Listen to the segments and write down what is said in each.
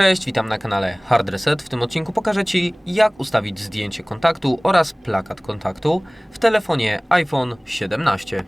Cześć, witam na kanale Hard Reset. W tym odcinku pokażę Ci, jak ustawić zdjęcie kontaktu oraz plakat kontaktu w telefonie iPhone 17.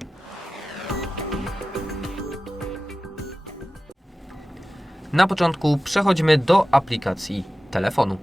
Na początku przechodzimy do aplikacji telefonu.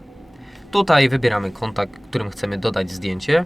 Tutaj wybieramy kontakt, którym chcemy dodać zdjęcie.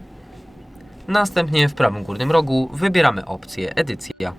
Następnie w prawym górnym rogu wybieramy opcję edycja.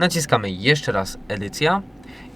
Naciskamy jeszcze raz edycja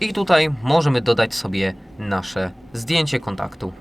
i tutaj możemy dodać sobie nasze zdjęcie kontaktu.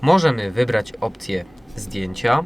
Możemy wybrać opcję zdjęcia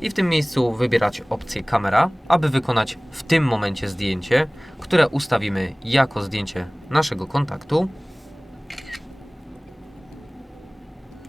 i w tym miejscu wybierać opcję kamera, aby wykonać w tym momencie zdjęcie, które ustawimy jako zdjęcie naszego kontaktu.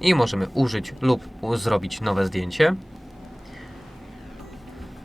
I możemy użyć lub zrobić nowe zdjęcie.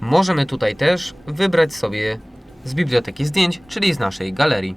Możemy tutaj też wybrać sobie z biblioteki zdjęć, czyli z naszej galerii.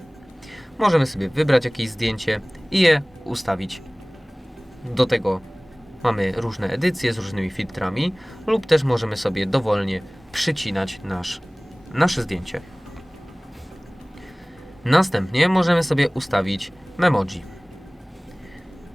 Możemy sobie wybrać jakieś zdjęcie i je ustawić. Do tego mamy różne edycje z różnymi filtrami, lub też możemy sobie dowolnie przycinać nasz, nasze zdjęcie. Następnie możemy sobie ustawić memoji.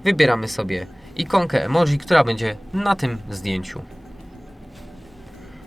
Wybieramy sobie ikonkę emoji, która będzie na tym zdjęciu.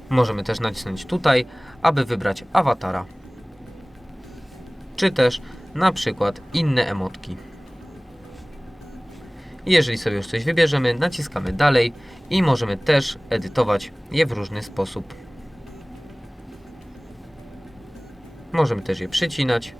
Możemy też nacisnąć tutaj, aby wybrać awatara. Czy też na przykład inne emotki. Jeżeli sobie już coś wybierzemy, naciskamy dalej i możemy też edytować je w różny sposób. Możemy też je przycinać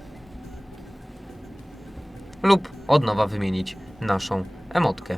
lub od nowa wymienić naszą emotkę.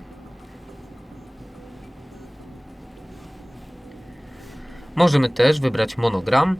Możemy też wybrać monogram.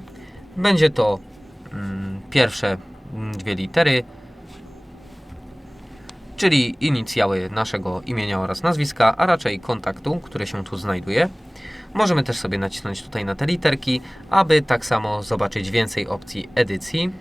Będzie to mm, pierwsze dwie litery, czyli inicjały naszego imienia oraz nazwiska, a raczej kontaktu, który się tu znajduje. Możemy też sobie nacisnąć tutaj na te literki, aby tak samo zobaczyć więcej opcji edycji.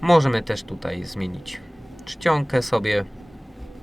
Możemy też tutaj zmienić czcionkę sobie,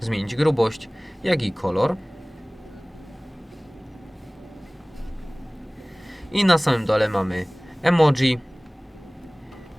zmienić grubość, jak i kolor. I na samym dole mamy emoji.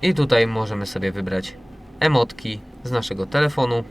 I tutaj możemy sobie wybrać emotki z naszego telefonu.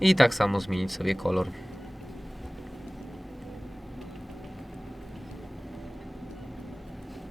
I tak samo zmienić sobie kolor.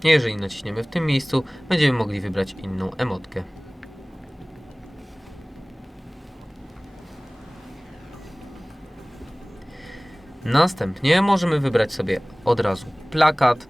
Jeżeli naciśniemy w tym miejscu, będziemy mogli wybrać inną emotkę. Następnie możemy wybrać sobie od razu plakat,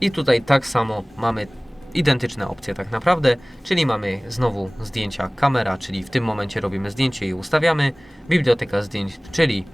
i tutaj tak samo mamy identyczne opcje tak naprawdę, czyli mamy znowu zdjęcia kamera, czyli w tym momencie robimy zdjęcie i ustawiamy, biblioteka zdjęć, czyli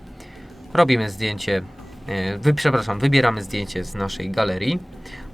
robimy zdjęcie, e, wy, przepraszam, wybieramy zdjęcie z naszej galerii.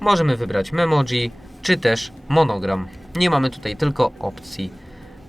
Możemy wybrać memoji, czy też monogram. Nie mamy tutaj tylko opcji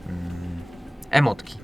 mm, emotki.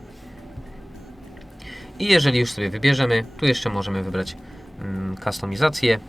I jeżeli już sobie wybierzemy, tu jeszcze możemy wybrać mm, kustomizację,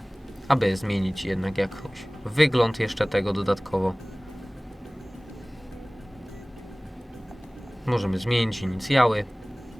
aby zmienić jednak jakoś wygląd jeszcze tego dodatkowo. Możemy zmienić inicjały,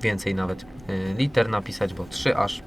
więcej nawet y, liter napisać, bo 3 aż.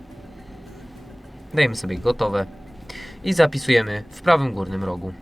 Dajemy sobie gotowe i zapisujemy w prawym górnym rogu.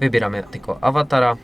Wybieramy tylko awatara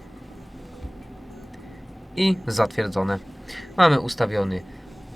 i zatwierdzone. Mamy ustawiony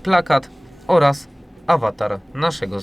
plakat oraz awatar naszego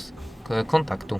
kontaktu.